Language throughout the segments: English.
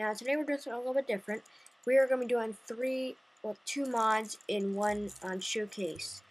Now today we're doing something a little bit different. We are going to be doing three, well, two mods in one on showcase.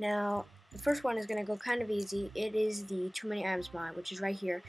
Now the first one is going to go kind of easy. It is the too many items mod, which is right here.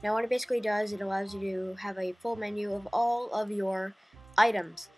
Now what it basically does, it allows you to have a full menu of all of your items,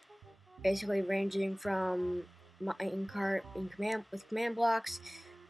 basically ranging from minecart in command with command blocks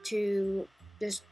to just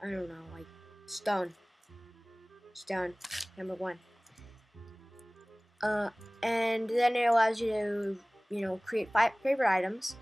I don't know, like stone. Stone, number one. Uh, and then it allows you to, you know, create five favorite items.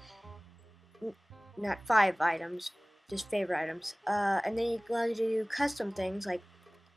Not five items, just favorite items. Uh, and then it allows you to do custom things like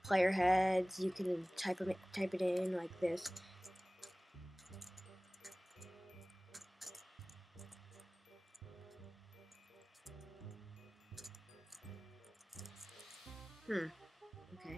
player heads. You can type them, type it in like this. Hmm. Okay.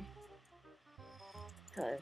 Cause.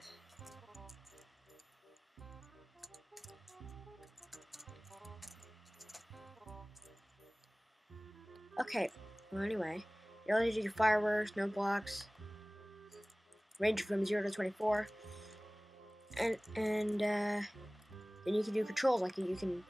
Okay. Well, anyway, you only do fireworks, no blocks, range from zero to twenty-four, and and uh, then you can do controls like you can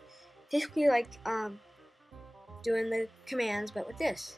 basically like um doing the commands, but with this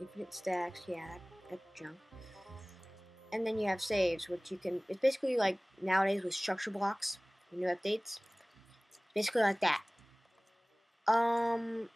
infinite stacks, yeah, that, junk. And then you have saves, which you can, it's basically like nowadays with structure blocks, new updates. Basically like that. Um,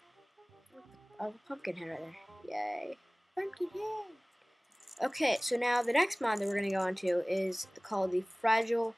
oh, pumpkin head right there. Yay. Pumpkin head. Okay, so now the next mod that we're going to go into is called the Fragile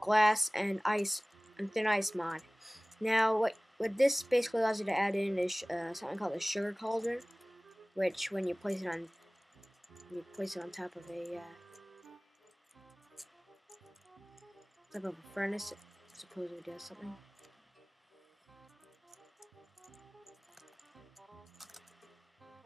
Glass and Ice and Thin Ice mod. Now, what what this basically allows you to add in is uh, something called a sugar cauldron which when you place it on you place it on top of a uh, top of furnace supposedly does something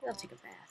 I'll take a bath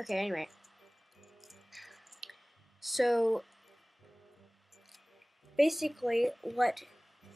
okay anyway so basically what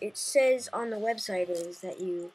it says on the website is that you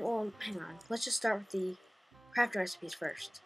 well, hang on. Let's just start with the craft recipes first.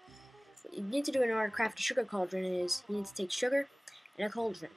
You need to do in order to craft a sugar cauldron is you need to take sugar and a cauldron.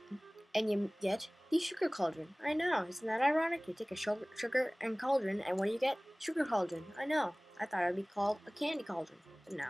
And you get the sugar cauldron. I know, isn't that ironic? You take a sugar, sugar and cauldron, and what do you get? Sugar cauldron. I know. I thought it would be called a candy cauldron. But no.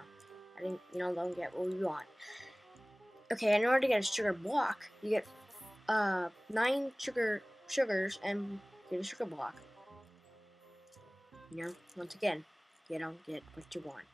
I didn't, you know, don't get what we want. Okay, in order to get a sugar block, you get uh, nine sugar sugars and get a sugar block. You know, once again, you don't get what you want.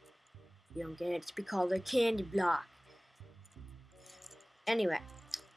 You don't get it to be called a candy block. Anyway,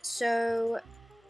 so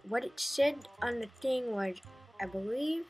what it said on the thing was, I believe,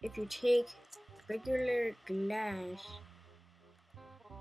if you take regular glass,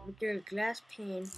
regular glass pane,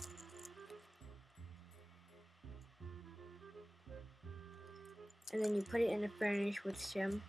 and then you put it in the furnace with some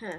Huh.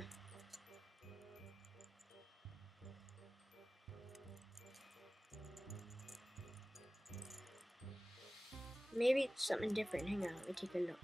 Maybe it's something different. Hang on, let me take a look.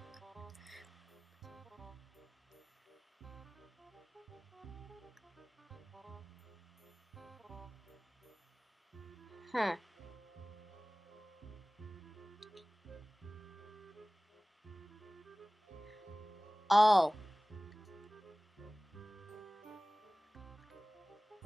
Huh. Oh.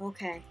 Okay.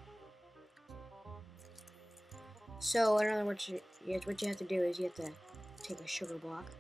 So, in other words, you, what you have to do is you have to take a sugar block.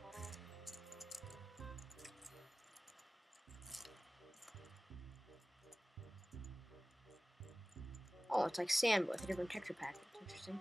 Oh, it's like sand with a different texture pack. It's interesting.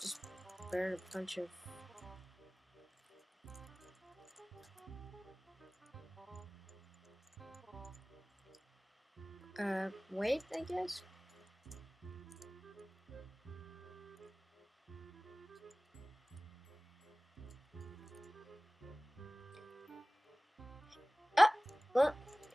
Just burn a bunch of Uh, wait, I guess?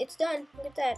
It's done. Look at that.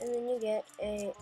and then you get a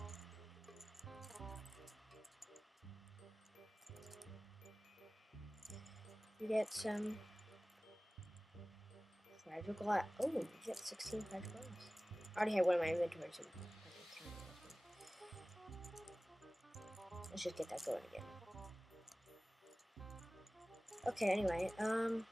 you get some fragile glass. Oh, you get 16 fragile glass. I already had one in my inventory, so let's just get that going again. Okay, anyway, um,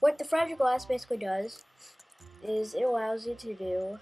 what the fragile glass basically does is it allows you to do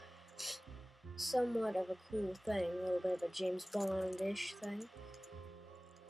somewhat of a cool thing, a little bit of a James Bond-ish thing.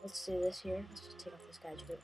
Let's do this here. Let's just take off this guy's boot.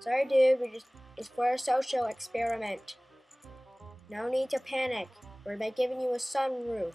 Sorry, dude. We just it's for a social experiment. No need to panic. We're giving you a sunroof.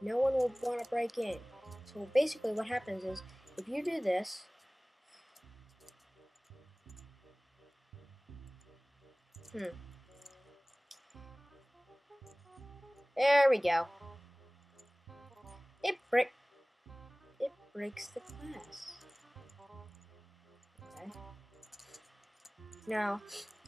No one will want to break in. So basically, what happens is if you do this. Hmm. There we go. It break it breaks the glass. Okay. Now,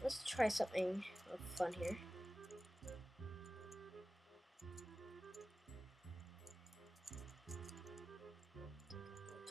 let's try something fun here.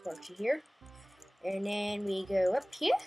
Torch here. And then we go up here.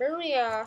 Booyah!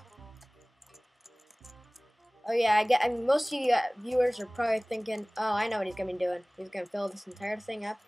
Oh yeah, I get. I mean, most of you uh, viewers are probably thinking, "Oh, I know what he's gonna be doing. He's gonna fill this entire thing up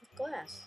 with glass."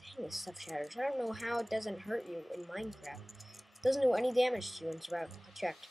Dang, this stuff shatters. I don't know how it doesn't hurt you in Minecraft. It doesn't do any damage to you in Survival. I checked.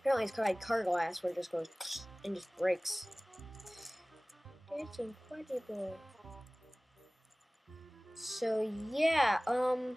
Apparently, it's called car glass, where it just goes and just breaks. That's incredible. So yeah, um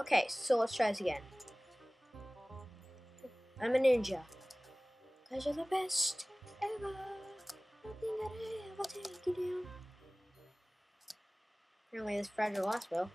Okay, so let's try this again. I'm a ninja. Cause you're the best ever. Nothing that I ever take you down. Apparently this fragile glass will.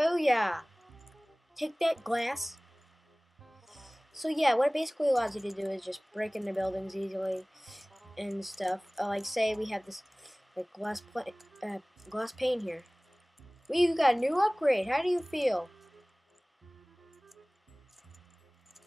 Booyah! Take that glass. So yeah, what it basically allows you to do is just break into buildings easily and stuff. Uh, like say we have this like glass uh, glass pane here. We got a new upgrade. How do you feel?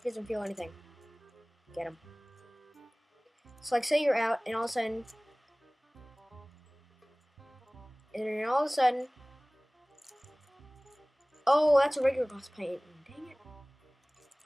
He doesn't feel anything. Get him. So like say you're out and all of a sudden and then all of a sudden Oh, that's a regular boss paint. Dang it.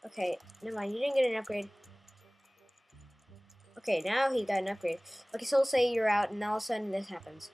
Okay, never mind. You didn't get an upgrade. Okay, now he got an upgrade. Okay, so say you're out, and all of a sudden this happens.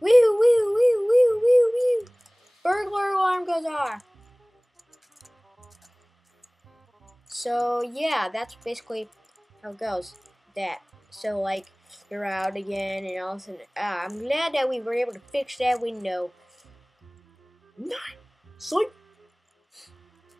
Woo, woo, woo, woo, woo, woo. Burglar alarm goes off. So, yeah, that's basically how it goes. That. So, like, you're out again, and all of a sudden, uh, I'm glad that we were able to fix that window. Nine. Sleep.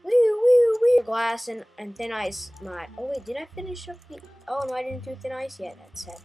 Woo, woo, woo. Glass and, and thin ice mod. Oh, wait, did I finish up the... Oh, no, I didn't do thin ice yet. That's it.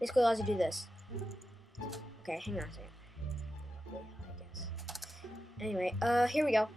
Basically allows you to do this. Okay, hang on a second. I guess. Anyway, uh, here we go.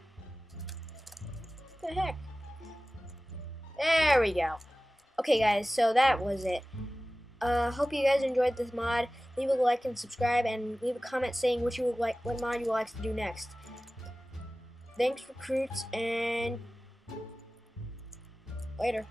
What the heck? There we go. Okay, guys, so that was it. Uh, hope you guys enjoyed this mod. Leave a like and subscribe, and leave a comment saying what you would like, what mod you would like to do next. Thanks, recruits, and later.